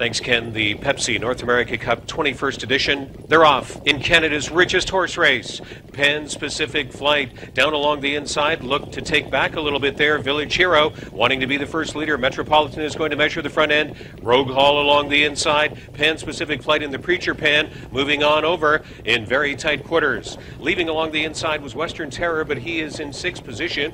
Thanks, Ken. The Pepsi North America Cup 21st edition. They're off in Canada's richest horse race. Pan Pacific Flight down along the inside. Look to take back a little bit there. Village Hero wanting to be the first leader. Metropolitan is going to measure the front end. Rogue Hall along the inside. Pan Pacific Flight in the Preacher Pan moving on over in very tight quarters. Leaving along the inside was Western Terror, but he is in sixth position.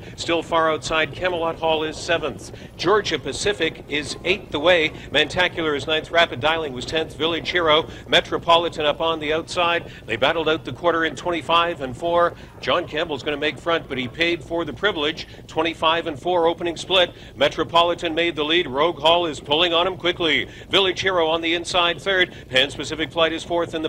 Still far outside. Camelot Hall is seventh. Georgia Pacific is eighth away. Mantacular is ninth ninth. Rapid Dialing was 10th. Village Hero, Metropolitan up on the outside. They battled out the quarter in 25 and 4. John Campbell's going to make front, but he paid for the privilege. 25 and 4 opening split. Metropolitan made the lead. Rogue Hall is pulling on him quickly. Village Hero on the inside third. Pan Pacific Flight is fourth in the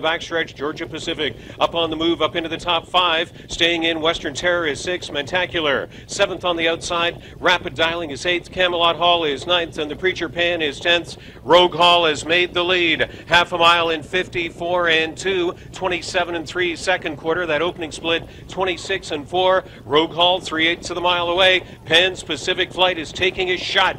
backstretch. Georgia Pacific up on the move up into the top five. Staying in Western Terror is sixth. Mantacular seventh on the outside. Rapid Dialing is eighth. Camelot Hall is ninth, and the Preacher Pan is tenth. Rogue Hall has made the lead. Half a mile in 54 and 2, 27 and 3 second quarter. That opening split 26 and 4. Rogue Hall 3 eighths of the mile away. Pan's Pacific Flight is taking a shot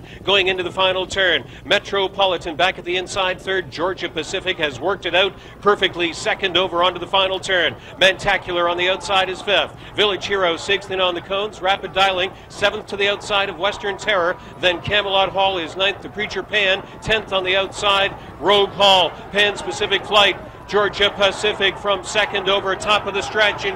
going into the final turn. Metropolitan back at the inside third. Georgia Pacific has worked it out perfectly second over onto the final turn. Mantacular on the outside is fifth. Village Hero sixth in on the cones. Rapid Dialing seventh to the outside of Western Terror. Then Camelot Hall is ninth. The Preacher Pan tenth on the outside side, Rogue Hall, Pan Pacific Flight, Georgia Pacific from second over top of the stretch in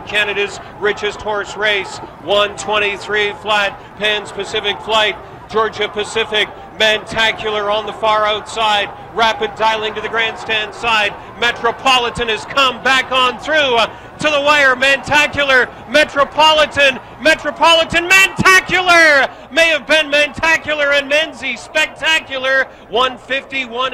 Canada's richest horse race. 123 flat, Pan Pacific Flight, Georgia Pacific, Mantacular on the far outside, rapid dialing to the grandstand side. Metropolitan has come back on through uh, to the wire. Mantacular, Metropolitan, Metropolitan, Mantacular! May have been Mantacular and Manzi. Spectacular. 151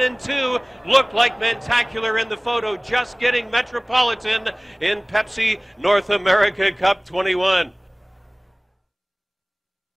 and 2. Looked like Mantacular in the photo, just getting Metropolitan in Pepsi North America Cup 21.